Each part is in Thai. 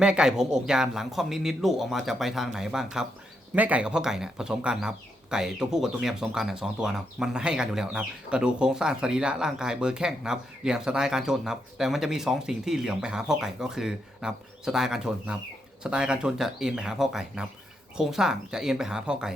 แม่ไก่ผมอกยานหลังค่อมนิดๆลูกออกมาจะไปทางไหนบ้างครับ แม่ไก่กับพ่อไก่เนี่ยผสมกันนะครับไก่ตัวผู้กับตัวเมียผสมกันเนี่ยสองตัวนะมันให้กันอยู่แล้วนะครับกระดูกโครงสร้างสรีระร่างกายเบอร์แข้งนะครับเหลี่ยมสไตล์การชนนะครับแต่มันจะมีสองสิ่งที่เหลี่ยมไปหาพ่อไก่ก็คือนะครับสไตล์การชนนะครับสไตล์การชนจะเอ็นไปหาพ่อไก่นะครับโครงสร้างจะเอ็นไปหาพ่อไก่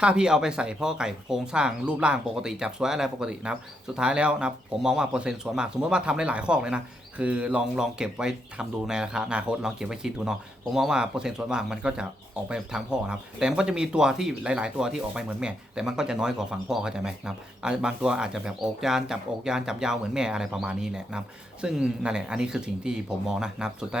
ถ้าพี่เอาไปใส่พ่อไก่โครงสร้างรูปร่างปกติจับสวยอะไรปกตินะครับ สุดท้ายแล้วนะครับผมมองว่าเปอร์เซ็นต์ส่วนมาก สมมติว่าทำได้หลายข้อเลยนะ คือลองลองเก็บไว้ทำดูในราคาอนาคตลองเก็บไว้คิดดูเนาะผมมองว่าเปอร์เซ็นต์ส่วนมากมันก็จะออกไปทางพ่อนะครับ แต่มันก็จะมีตัวที่หลาย ๆ ตัวที่ออกไปเหมือนแม่ แต่มันก็จะน้อยกว่าฝั่งพ่อเข้าใจไหมนะครับบางตัวอาจจะแบบอกยานจับอกยานจับยาวเหมือนแม่อะไรประมาณนี้แหละนะครับ ซึ่งนั่นแหละอันนี้คือสิ่งที่ผมมองนะนะครับ สุดท้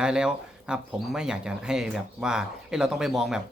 ายแล้วนะครับผมไม่อยากจะให้แบบว่าเอ้เราต้องไปมองแบบ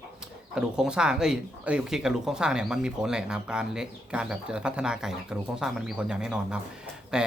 กระดูกโครงสร้างเอ้ยเอ้ยโอเคกระดูกโครงสร้างเนี่ยมันมีผลแหละนะครับการเละการแบบจะพัฒนาไก่เนี่ยกระดูกโครงสร้างมันมีผลอย่างแน่นอนนะครับ แต่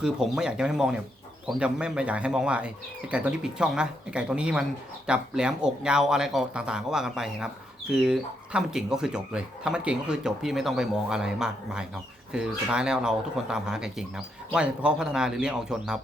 คือผมไม่อยากจะให้มองเนี่ย ผมจะไม่อยากให้มองว่าไอ้ไอ้ไก่ตัวนี้ปิดช่องนะไอ้ไก่ตัวนี้มันจับแหลมอกยาวอะไรก็ต่างๆ ก็ว่ากันไปนะครับ คือถ้ามันเก่งก็คือจบเลย ถ้ามันเก่งก็คือจบพี่ไม่ต้องไปมองอะไรมากมายเนาะคือสุดท้ายแล้วเราทุกคนตามหาไก่เก่งนะครับว่าจะเพราะพัฒนาหรือเลี้ยงเอาชนครับ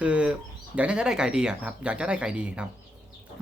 คืออยากจะได้ไก่ดีอะครับอยากจะได้ไก่ดีครับ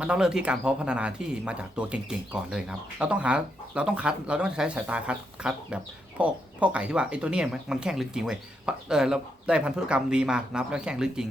มันต้องเริ่มที่การเพาะพัฒนาที่มาจากตัวเก่งๆก่อนเลยครับ เราต้องหาเราต้องคัดเราต้องใช้สายตาคัดคัดแบบพ่อพ่อไก่ที่ว่าไอ้ตัวเนี้ยมันแข้งลึกจริงเว้ยเพราะเออเราได้พันธุกรรมดีมานะครับแล้วแข้งลึกจริง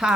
ถ้า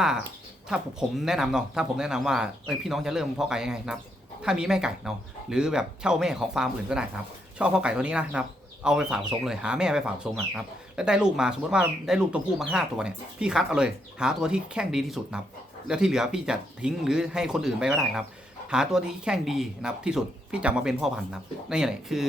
ถ้าผมแนะนำเนาะถ้าผมแนะนำว่าเออพี่น้องจะเริ่มเพาะไก่ยังไงนะครับ ถ้ามีแม่ไก่เนาะหรือแบบเช่าแม่ของฟาร์มอื่นก็ได้ครับ ชอบพ่อไก่ตัวนี้นะครับเอาไปฝากผสมเลยหาแม่ไปฝากผสมอะนะครับแล้วได้ลูกมาสมมติว่าได้ลูกตัวผู้มาห้าตัวเนี่ยพี่คัดเอาเลย หาตัวที่แข้งดีที่สุดนะครับ แล้วที่เหลือพี่จะทิ้งหรือให้คนอื่นไปก็ได้นะครับ หาตัวที่แข้งดีนะครับที่สุดพี่จะมาเป็นพ่อพันธุ์นะครับนี่แหละคือ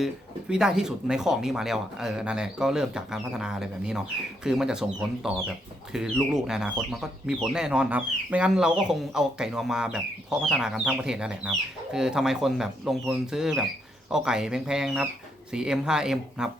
พี่ได้ที่สุดในข้อนี้มาแล้วอะเออนั่นแหละก็เริ่มจากการพัฒนาอะไรแบบนี้เนาะคือมันจะส่งผลต่อแบบคือลูกๆในอนาคตมันก็มีผลแน่นอนนะครับ ไม่งั้นเราก็คงเอาไก่นวมมาแบบเพ่อพัฒนากันทั้งประเทศนั่นแหละนะครับ คือทำไมคนแบบลงทุนซื้อแบบเอาไก่แพงๆนะครับ 4M 5M นะครับ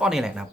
ก็นี่แหละนะครับ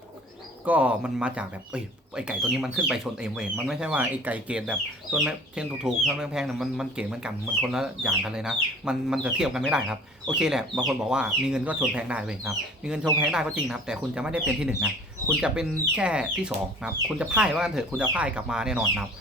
ก็มันมาจากแบบเอ้ยไอไก่ตัวนี้มันขึ้นไปชนเอ็มเว้ยมันไม่ใช่ว่าไอไก่เกรดแบบชนแม่เช่นถูกๆชนแพงๆเนี่ยมันมันเกรดเหมือนกันมันคนละอย่างกันเลยนะ มันมันจะเทียบกันไม่ได้ครับโอเคแหละบางคนบอกว่ามีเงินก็ชนแพงได้เว้ยครับมีเงินชนแพงได้ก็จริงนะครับ แต่คุณจะไม่ได้เป็นที่หนึ่งนะคุณจะเป็นแค่ที่สองนะครับคุณจะพ่ายว่ากันเถอะคุณจะพ่ายกลับมาแน่นอนนะครับ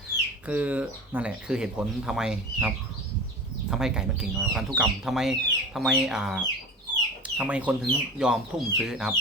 คือนั่นแหละคือเหตุผลทำไมครับทำให้ไก่มันเก่งกว่าพันธุกรรมทำไมทำไมอ่าทำไมคนถึงยอมทุ่มซื้อนะครับ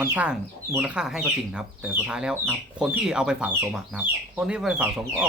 มันสร้างมูลค่าให้ก็จริงนะครับ แต่สุดท้ายแล้วนะครับ คนที่เอาไปฝากสมอะนะครับ คนที่ไปฝากสมก็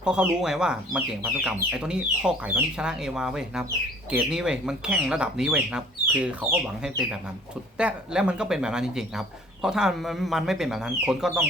เพราะเขารู้ไงว่ามันเก่งพันธุกรรมไอ้ตัวนี้พ่อไก่ตัวนี้ชนะเอวาเว้ยนะครับ เกรดนี้เว้ยมันแข่งระดับนี้เว้ยนะครับ คือเขาก็หวังให้เป็นแบบนั้นสุดแต่แล้วมันก็เป็นแบบนั้นจริงๆนะครับ เพราะถ้ามันมันไม่เป็นแบบนั้น คนก็ต้อง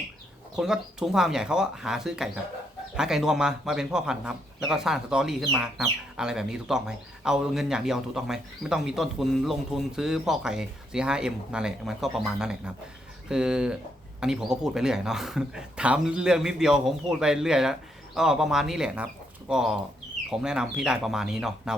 คนก็ทุ้งฟามใหญ่เขาก็หาซื้อไก่ครับ หาไก่นวมมามาเป็นพ่อพันธุ์ครับแล้วก็สร้างสตอรี่ขึ้นมาครับอะไรแบบนี้ถูกต้องไหมเอาเงินอย่างเดียวถูกต้องไหมไม่ต้องมีต้นทุนลงทุนซื้อพ่อไก่สี่ห้าเอ็มนั่นแหละมันก็ประมาณนั่นแหละครับ คืออันนี้ผมก็พูดไปเรื่อยเนาะถามเรื่องนิดเดียวผมพูดไปเรื่อยแล้วก็ประมาณนี้แหละครับ ก็ผมแนะนำพี่ได้ประมาณนี้เนาะนะ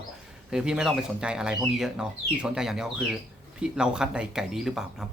คือพี่ไม่ต้องไปสนใจอะไรพวกนี้เยอะเนาะพี่สนใจอย่างเดียวก็คือพี่เราคัดไก่ไก่ดีหรือเปล่านะครับ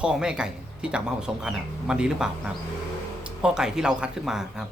พ่อแม่ไก่ที่จับมาผสมกันอะ มันดีหรือเปล่านะครับ พ่อไก่ที่เราคัดขึ้นมาครับ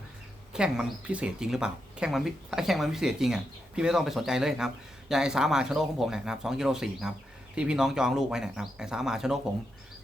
แข่งมันพิเศษจริงหรือเปล่า แข่งมันถ้าแข่งมันพิเศษจริงอะพี่ไม่ต้องไปสนใจเลยครับอย่างไอ้สามาชโนของผมเนี่ยนะครับสองกิโลสี่ครับที่พี่น้องจองลูกไว้เนี่ยนะครับไอ้สามาชโนผม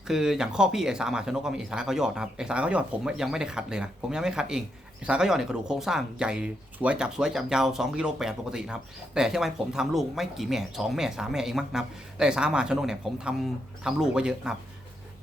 คืออย่างข้อพี่ไอ้สามาชโนกก็มีไอ้สาก็ยอดนะครับไอ้สาก็ยอดผมยังไม่ได้คัดเลยนะผมยังไม่คัดเองไอ้สาก็ยอดเนี่ยกระดูกโครงสร้างใหญ่สวยจับสวยจับยาว2กิโลแปดปกตินะครับแต่ใช่ไหมผมทำลูกไม่กี่แม่สองแม่สามแม่เองมั้งนะครับแต่ไอ้สามาชโนเนี่ยผมทำทำลูกไว้เยอะนะครับ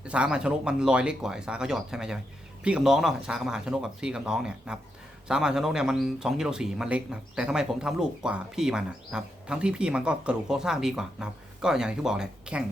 ไอ้สามาชโนมันลอยเล็กกว่าไอ้สาก็ยอดใช่ไหมใช่ไหมพี่กับน้องเนาะสากับมหาชโนกกับพี่กับน้องเนี่ยนะครับ สามารถชนกเนี่ยมัน2กิโลสี่มันเล็กนะครับแต่ทำไมผมทำลูกกว่าพี่มันนะครับทั้งที่พี่มันก็กระดูกโครงสร้างดีกว่านะครับก็อย่างที่บอกแหละแข้ง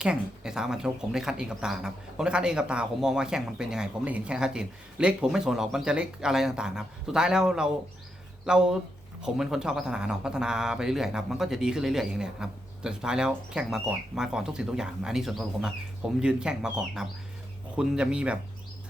แข้งไอ้สามัญชนกผมได้คัดเองกับตานะครับผมได้คัดเองกับตา ผมมองว่าแข้งมันเป็นยังไง ผมได้เห็นแข้งชัดเจนเล็กผมไม่สนหรอกมันจะเล็กอะไรต่างๆนะครับสุดท้ายแล้วเราเราผมเป็นคนชอบพัฒนาเนาะพัฒนาไปเรื่อยๆนะครับมันก็จะดีขึ้นเรื่อยๆเองเนี่ยนะครับแต่สุดท้ายแล้วแข้งมาก่อนมาก่อนทุกสิ่งทุกอย่าง อันนี้ส่วนตัวผมนะผมยืนแข้งมาก่อนนะครับ คุณจะมีแบบ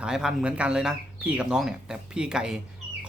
สายพันธุ์เหมือนกันเลยนะ พี่กับน้องเนี่ย แต่พี่ไก่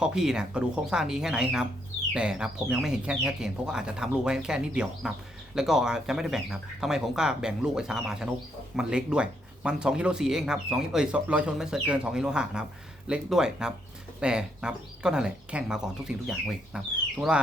พ่อพี่เนี่ยกระดูโครงสร้างดีแค่ไหนนะครับ แต่นะผมยังไม่เห็นแค่ชัดเจนผมก็อาจจะทำลูกไว้แค่นิดเดียวนะครับแล้วก็อาจจะไม่ได้แบ่งนะครับทำไมผมกล้าแบ่งลูกไอ้สามาชนกมันเล็กด้วย มัน2กิโลสี่เองครับสองเอ้ยร้อยชนไม่เกิน2กิโลห้านะครับ เล็กด้วยนะครับ แต่นะครับก็นั่นแหละแข่งมาก่อนทุกสิ่งทุกอย่างเว้ยนะครับสมมติว่า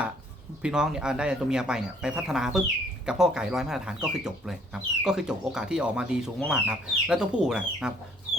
พี่น้องเนี่ยได้ตัวเมียไปเนี่ยไปพัฒนาปุ๊บกับพ่อไก่ร้อยมาตรฐานก็คือจบเลยครับก็คือจบโอกาสที่ออกมาดีสูงมากๆครับแล้วตัวผู้นะครับ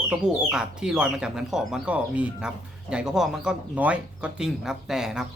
ตัวผู้โอกาสที่ลอยมาจากเหมือนพ่อมันก็มีนะครับใหญ่กว่าพ่อมันก็น้อยก็จริงนะครับแต่นะครับ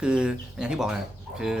คืออย่างที่บอกแหละคือ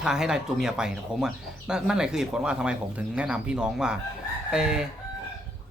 ถ้าให้ได้ตัวเมียไปผมอะนั่นแหละคือเหตุผลว่าทำไมผมถึงแนะนำพี่น้องว่าเออ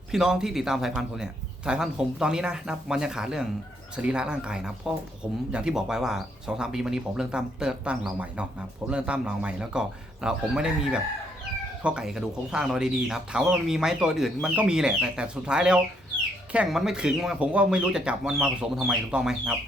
พี่น้องที่ติดตามสายพันธุ์ผมเนี่ยสายพันธุ์ผมตอนนี้นะนะมันยังขาดเรื่อง สรีระร่างกายนะเพราะผมอย่างที่บอกไปว่าสองสามปีมานี้ผมเริ่มตั้งเติร์ตั้งเราใหม่เนาะนะผมเริ่มตั้งเราใหม่แล้วก็เราผมไม่ได้มีแบบข้อไก่กระดูกโครงสร้างเราดีๆนะครับถามว่ามันมีไหมตัวอื่นมันก็มีแหละแต่แต่สุดท้ายแล้วแข้งมันไม่ถึงผมก็ไม่รู้จะจับมันมาผสมทำไมถูกต้องไหมครับ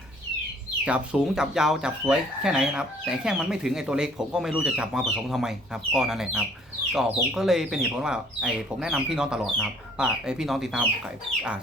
จับสูงจับยาวจับสวยแค่ไหนนะครับ แต่แข้งมันไม่ถึงไอ้ตัวเล็กผมก็ไม่รู้จะจับมาผสมทำไมครับก็นั่นแหละครับก็ผมก็เลยเป็นเหตุผลว่าไอ้ผมแนะนำพี่น้องตลอดนะครับว่าไอ้พี่น้องติดตามไอ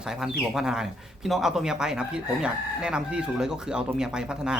สายพันธุ์ที่ผมพัฒนาเนี่ยพี่น้องเอาตัวเมียไปนะครับพี่ผมอยากแนะนำที่สุดเลยก็คือเอาตัวเมียไปพัฒนา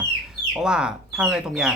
เพราะว่าถ้าได้ตัวเมีย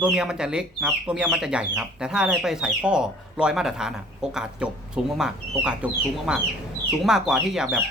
ตัวเมียมันจะเล็กนะครับตัวเมียมันจะใหญ่นะครับ แต่ถ้าได้ไปใส่พ่อลอยมาตรฐานอะ โอกาสจบสูงมากๆโอกาสจบสูงมากๆสูงมากกว่าที่จะแบบ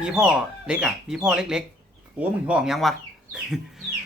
มีพ่อเล็กอะ มีพ่อเล็กๆโอ้มึงพ่อของยังวะ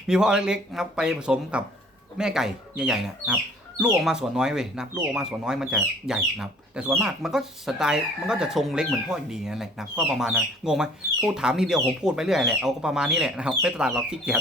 มีพ่อเล็กๆนะครับไปผสมกับแม่ไก่ใหญ่ๆเนี่ยนะครับลูกออกมาส่วนน้อยเว้ยนะครับลูกออกมาส่วนน้อยมันจะใหญ่นะครับแต่ส่วนมากมันก็สไตล์มันก็จะทรงเล็กเหมือนพ่ออยู่ดีนั่นแหละนะก็ประมาณนั้นงงไหมพูดถามนิดเดียวผมพูดไปเรื่อยแหละเอาก็ประมาณนี้แหละนะครับไม่ตลาดหรอกที่เกียจ